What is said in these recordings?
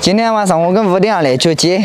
今天晚上我跟屋顶上来捉鸡，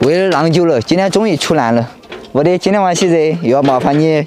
喂了浪久了，今天终于出栏了。屋顶，今天晚上热，又要麻烦你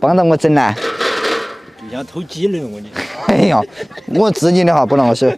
帮到我整栏。就像偷鸡那种，我你。哎呀，我自己的哈不能收。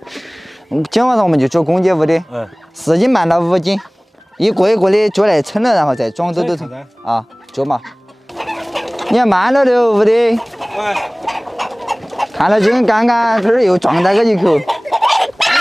今天晚上我们就捉公鸡，屋的，嗯，四斤半到五斤，一个一个的捉来称了，然后再装走都成。啊，捉嘛。你看慢了的屋顶，喂，看了就跟刚刚这儿又撞到个一口。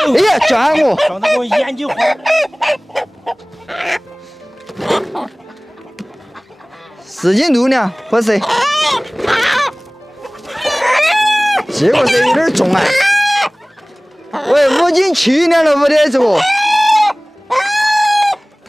哎呀，转我！撞到我眼睛花。四斤六两，不是。这个是有点重啊！喂，五斤七两了，五点这个，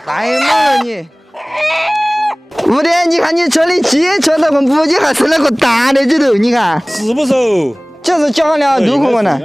太猛了你！五点，你看你这里鸡吃那个母鸡还是那个大的这头，你看，是不是？这是假的，都可我呢。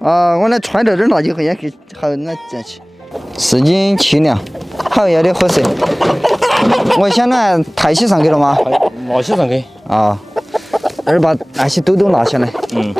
啊，我那揣到这儿拿几块钱去，好那进去。四斤七两，好要的合适。我先拿抬起上去了吗？拿起上去。啊，二把那些兜兜拿下来。嗯。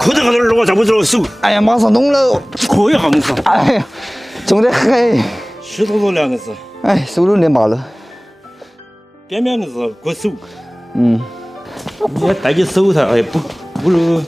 裤子好点儿，我再不着手。哎呀，马上弄了。可以哈，硬是。哎呀，重得很。湿坨坨的硬是。哎，手都累麻了。边边硬是过手。嗯。你要戴起手套，哎，不不如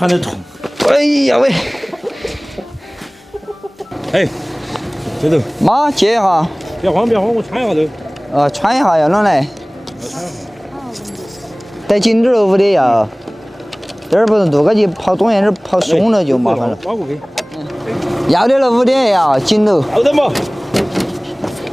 喊得痛。哎呀喂！哎，这头。妈，接一下。别慌，别慌，我穿一下都。啊，穿一下要弄来。带紧点儿屋的要。这儿不是渡个去跑东沿这儿跑松了就麻烦了。要的了，五点要紧喽。好的嘛。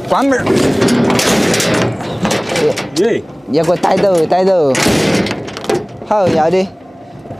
关门儿。耶。你给我带走，带走。好，要的。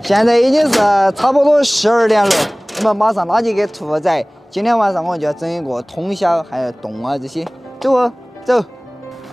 现在已经是差不多十二点了，我们马上拉去给屠宰。今天晚上我们就要整一个通宵，还有冻啊这些。走哦，走。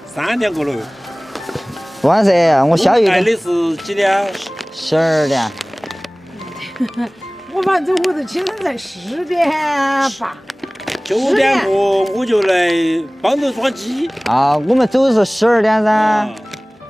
三点过了。晚上，我宵夜。来的是几点？十二点。我反正我都起身才十点半。九点过我就来帮着抓鸡。啊，我们走是十二点噻。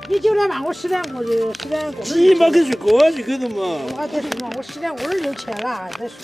你九点半，我十点过就十点过。鸡嘛，跟睡过去去的嘛。我再说嘛，我十点过儿就去了，再说。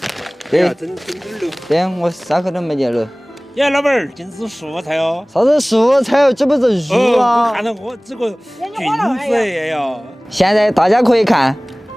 对，整整点儿了。对，我啥口都没见了。耶，老板儿，尽是蔬菜哦。啥子蔬菜哦？这不是肉啊！我看到我这个菌子，哎呀。现在大家可以看，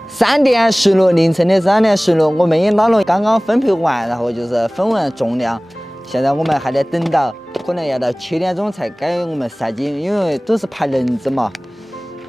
三点十六，凌晨的三点十六，我们也拉了，刚刚分配完，然后就是分完重量。现在我们还得等到，可能要到七点钟才该我们杀鸡，因为都是排轮子嘛。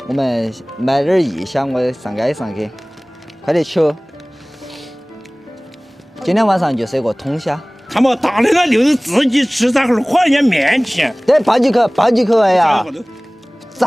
我们买点意向，我上街上去，快点取。今天晚上就是一个通宵。看嘛，大的那牛是自己吃噻，还花人家面钱。对，抱几口，抱几口哎呀！找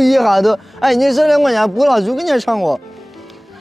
一下都，哎，你说的我人家不拿猪跟人家抢我。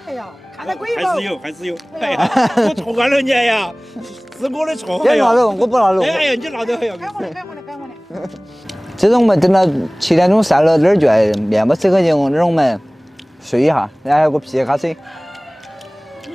哎呀，看到鬼还是有，还是有。哎呀，我错怪了你呀，是我的错。别拿了，我不拿了。哎呀，你拿着哎呀。该我的，该我的，该我的。这种我们等到七点钟晒了，那儿就爱面包吃个节目，那儿我们睡一下，然后有个皮卡车。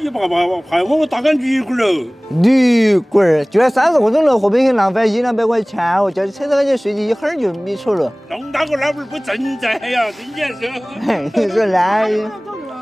你爸爸派我打个旅馆喽。旅馆就那三十个钟头，何必去浪费一两百块钱哦？叫你车上去睡起一会儿就没错了。弄大个老板不正在呀？真件事。你说那？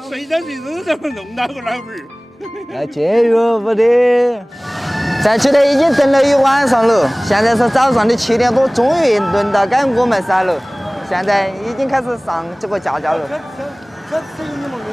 睡在睡身上弄大个老板。要节约不得。在这里已经等了一晚上了，现在是早上的七点多，终于轮到该我们杀了。现在已经开始上这个架架了。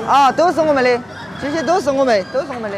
啊，都是我们的，这些都是我们，都是我们的。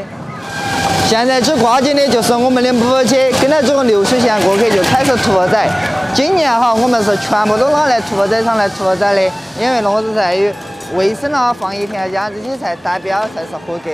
现在只挂紧的就是我们的母鸡，跟着这个流水线过去就开始屠宰。今年哈，我们是全部都拿来屠宰场来屠宰的，因为骡子才有卫生啊、防疫条件这些才达标才是合格。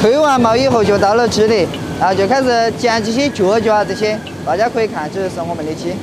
退完毛以后就到了这里，然后就开始剪这些脚脚啊这些，大家可以看，这就是我们的鸡，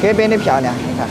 特别的漂亮，你看。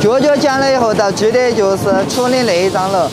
脚脚剪了以后到这里就是处理内脏了，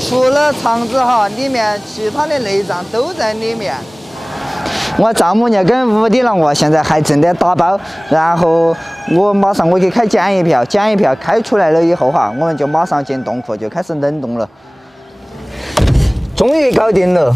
除了肠子哈，里面其他的内脏都在里面。我丈母娘跟屋顶了，我现在还正在打包，然后我马上我去开检疫票，检疫票开出来了以后哈，我们就马上进冻库就开始冷冻了。终于搞定了，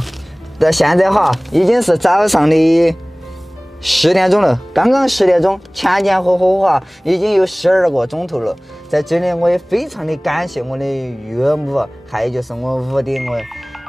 到现在哈已经是早上的十点钟了，刚刚十点钟，前前后后哈已经有十二个钟头了。在这里我也非常的感谢我的岳母，还有就是我屋顶我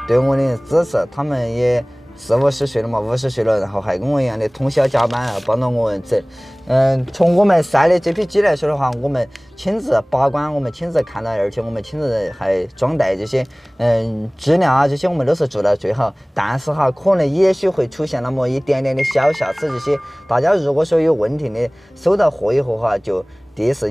对我的支持，他们也四五十岁了嘛，五十岁了，然后还跟我一样的通宵加班啊，帮到我们整。嗯，从我们晒的这批鸡来说的话，我们亲自把关，我们亲自看到，而且我们亲自还装袋这些，嗯，质量啊这些我们都是做到最好。但是哈，可能也许会出现那么一点点的小瑕疵，这些大家如果说有问题的，收到货以后哈，就第一时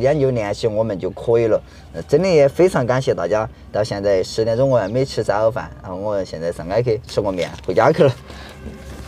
间就联系我们就可以了。真的也非常感谢大家，到现在十点钟我还没吃早饭，然后我现在上街去吃个面，回家去了。